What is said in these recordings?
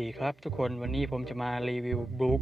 ดีครับทุกคนวันนี้ผมจะมารีวิวบลู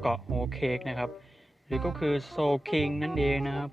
เกาะโฮเค้กนะครับ หรือก็คือโซคิงนั่นเองนะครับ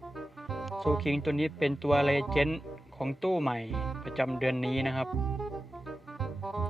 โซคิงตัวนี้เป็นตัวเลเจนด์ของตู้ใหม่ประจำเดือนนี้นะครับ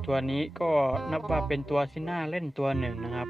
ตัวนี้ก็นับว่าเป็นตัวที่น่าเล่นตัวหนึ่งนะครับ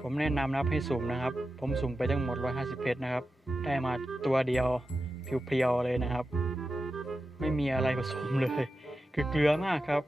ผมแนะนำนะครับให้สุ่มนะครับ ผมสุ่มไปทั้งหมด 150 เพชรนะครับ ได้มาตัวเดียวเพียวๆเลยนะครับ ไม่มีอะไรผสมเลย คือเกลือมากครับ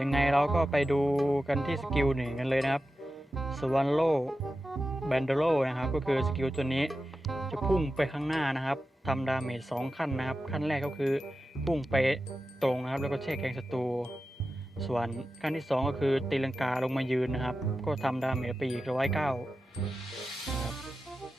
ยังไงเราก็ไปดูกันที่สกิลหนึ่งกันเลยนะครับสวันโลแบนเดโลนะครับก็คือสกิลตัวนี้จะพุ่งไปข้างหน้านะครับทำดาเมจสองขั้นนะครับ ขั้นแรกก็คือพุ่งไปตรงนะครับ แล้วก็แช่แข็งศัตรูส่วนขั้นที่ 2 ก็คือตีลังกาลงมายืนนะครับ ก็ทำดาเมจไปอีกร้อยเก้านะครับ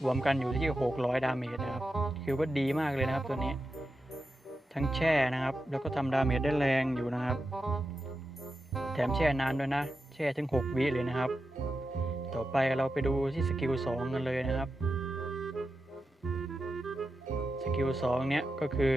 รวมกันอยู่ที่ 600 ดาเมจนะครับคือว่าดีมากเลยนะครับตัวนี้ ทั้งแช่นะครับ แล้วก็ทำดาเมจได้แรงอยู่นะครับ แถมแช่นานด้วยนะ แช่ถึง 6 วิเลยนะครับ ต่อไปเราไปดูที่สกิล 2 กันเลยนะครับ สกิล 2 เนี้ยก็คือ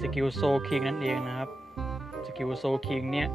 สกิลโซคิงนั่นเองนะครับ สกิลโซคิงเนี่ย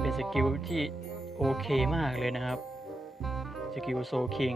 เป็นสกิลที่โอเคมากเลยนะครับ สกิลโซคิง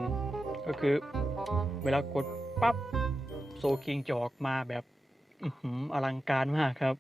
ก็คือเวลากดปั๊บโซคิงจะออกมาแบบอื้อหืออลังการมากครับ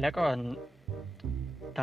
แล้วก็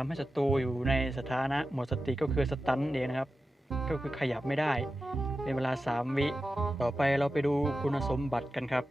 ทำให้ศัตรูอยู่ในสถานะหมดสติก็คือสตันเองนะครับ ก็คือขยับไม่ได้ เป็นเวลา 3 วิ ต่อไปเราไปดูคุณสมบัติกันครับ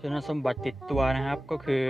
คุณสมบัติติดตัวนะครับก็คือ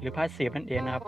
หรือพาสซีฟนั่นเองนะครับ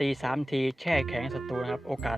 ตี 3 ทีแช่แข็งศัตรูนะครับ โอกาส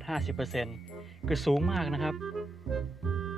50%คือสูงมากนะครับ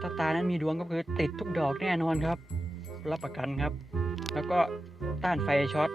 ถ้าตานั้นมีดวงก็คือติดทุกดอกแน่นอนครับ รับประกันครับ แล้วก็ต้านไฟช็อต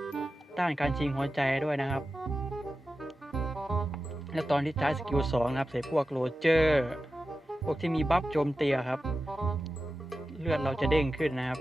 ต้านการชิงหัวใจด้วยนะครับ แล้วตอนที่ใช้สกิล2นะครับ ใส่พวกโรเจอร์ พวกที่มีบัฟโจมตีอะครับ เลือดเราจะเด้งขึ้นนะครับ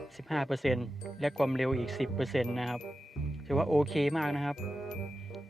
15%และความเร็วอีก 10%นะครับ ถือว่าโอเคมากนะครับ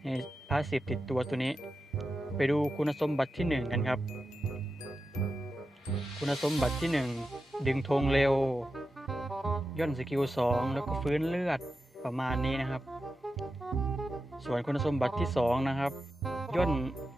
ในพาสซีฟติดตัวตัวนี้ ไปดูคุณสมบัติที่ 1 กันครับ คุณสมบัติที่ 1 ดึงธงเร็ว ย่นสกิล2แล้วก็ฟื้นเลือดประมาณนี้นะครับ ส่วนคุณสมบัติที่ 2 นะครับ ย่น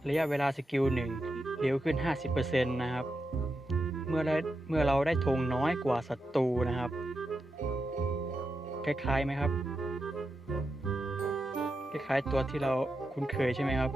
ระยะเวลาสกิล1เร็วขึ้น 50%นะครับ เมื่อได้เมื่อเราได้ธงน้อยกว่าศัตรูนะครับ คล้ายๆไหมครับ คล้ายๆตัวที่เราคุ้นเคยใช่ไหมครับ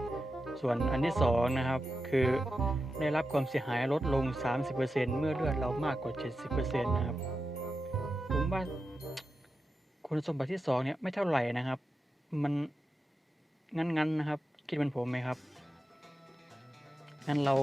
ส่วนอันที่สองนะครับคือได้รับความเสียหายลดลง 30%เมื่อเลือดเรามากกว่า 70%นะครับ ผมว่าคุณสมบัติที่สองเนี่ยไม่เท่าไหร่นะครับ มันงั้นๆนะครับ คิดเป็นผมไหมครับ งั้นเรา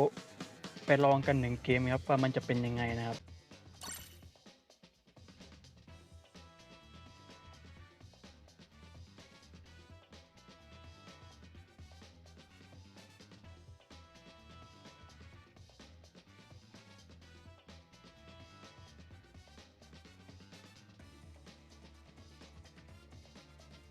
ไปลองกันหนึ่งเกมครับว่ามันจะเป็นยังไงนะครับ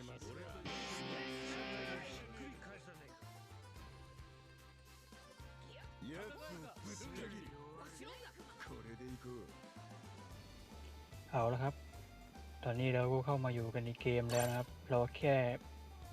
めますかやつをぶった切りこれでいこう เอาละครับ ตอนนี้เราก็เข้ามาอยู่กันในเกมแล้วนะครับ เราแค่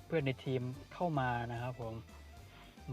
เพื่อนในทีมเข้ามานะครับผม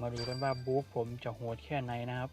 มาดูกันว่าบู๊ผมจะโหดแค่ไหนนะครับ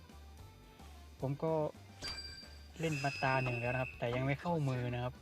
ผมก็เล่นมาตาหนึ่งแล้วนะครับ แต่ยังไม่เข้ามือนะครับ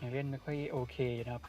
ยังเล่นไม่ค่อยโอเคอยู่นะครับ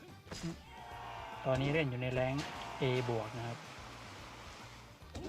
ตอนนี้เล่นอยู่ในแรง A บวกนะครับ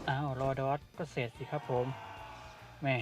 อ้าวรอดอสก็เสร็จสิครับผมแม่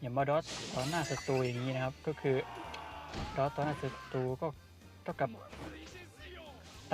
อย่ามาดอสตอนหน้าศัตรูอย่างนี้นะครับ ก็คือดอสตอนหน้าศัตรูก็เท่ากับ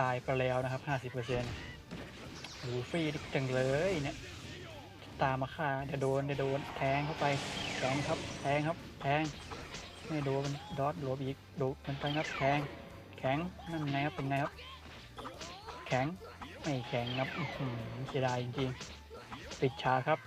ตายไปแล้วนะครับ 50%ลูฟี่นี่จังเลยเนี่ยตามมาฆ่าเดี๋ยวโดนเดี๋ยวโดนแทงเข้าไปแทงครับแทงครับแทงไม่โดนดอสหลบอีกโดนมันไปครับแทงแข็งนั่นไงครับเป็นไงครับ แข็ง ไม่แข็งครับอื้อหือเสียดายจริงๆปิดฉากครับ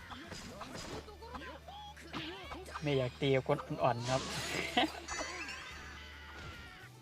ไม่อยากตีกับคนอ่อนๆครับ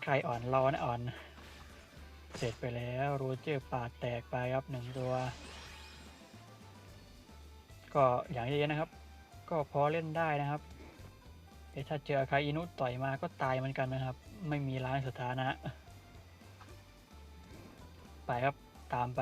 ใครอ่อนรอนะอ่อน เสร็จไปแล้วโรเจอร์ปาดแตกไปครับหนึ่งตัว ก็อย่างเห็นนะครับ ก็พอเล่นได้นะครับแต่ถ้าเจอใครอินุต่อยมาก็ตายเหมือนกันนะครับ ไม่มีล้างสถานะ ไปครับตามไป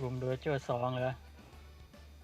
รุมโดยเจอสองเลย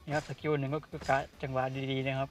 นี่ครับสกิลหนึ่งก็คือกะจังหวะดีๆนะครับ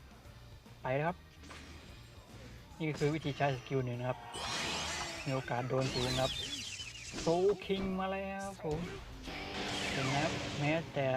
ไปแล้วครับ นี่ก็คือวิธีใช้สกิลหนึ่งนะครับมีโอกาสโดนสูงครับโซคิงมาแล้วผมเห็นไหมครับแม้แต่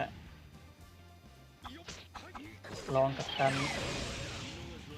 ลองกับกัน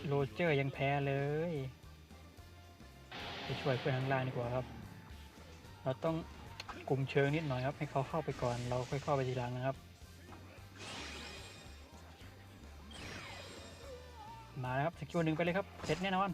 โรเจอร์ยังแพ้เลย ไปช่วยเพื่อนข้างล่างดีกว่าครับ เราต้องกลุ่มเชิงนิดหน่อยครับ ให้เขาเข้าไปก่อนเราค่อยเข้าไปทีหลังนะครับ มาแล้วครับสกิลหนึ่งไปเลยครับเสร็จแน่นอน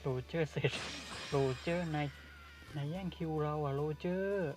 โรเจอร์เสร็จโรเจอร์ในในแย่งคิวเราอะโรเจอร์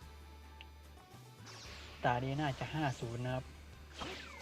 ตานี้น่าจะ50นะครับ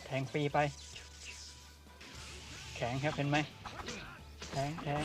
แทงฟรีไป แข็งครับเห็นไหมแข็งแข็ง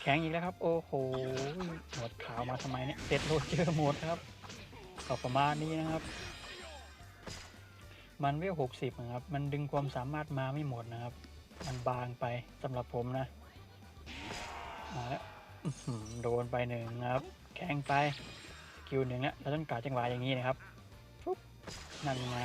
แข็งอีกแล้วครับ โอ้โหหมดขาวมาทำไมเนี่ยเสร็จโรเจอร์หมดครับก็ประมาณนี้นะครับ มันเวลหกสิบนะครับ มันดึงความสามารถมาไม่หมดนะครับ มันบางไปสำหรับผมนะมาแล้วโดนไปหนึ่งครับ แข็งไปสกิลหนึ่งแล้วเราต้องกาจังหวะอย่างนี้นะครับปุ๊บนั่นไง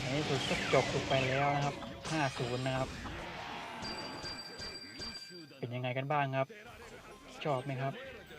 ในที่สุดก็จบลงไปแล้วนะครับ 50 นะครับ เป็นยังไงกันบ้างครับ ชอบไหมครับ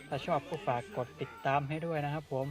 ถ้าชอบก็ฝากกดติดตามให้ด้วยนะครับผม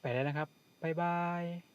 ไปแล้วนะครับ บ๊ายบาย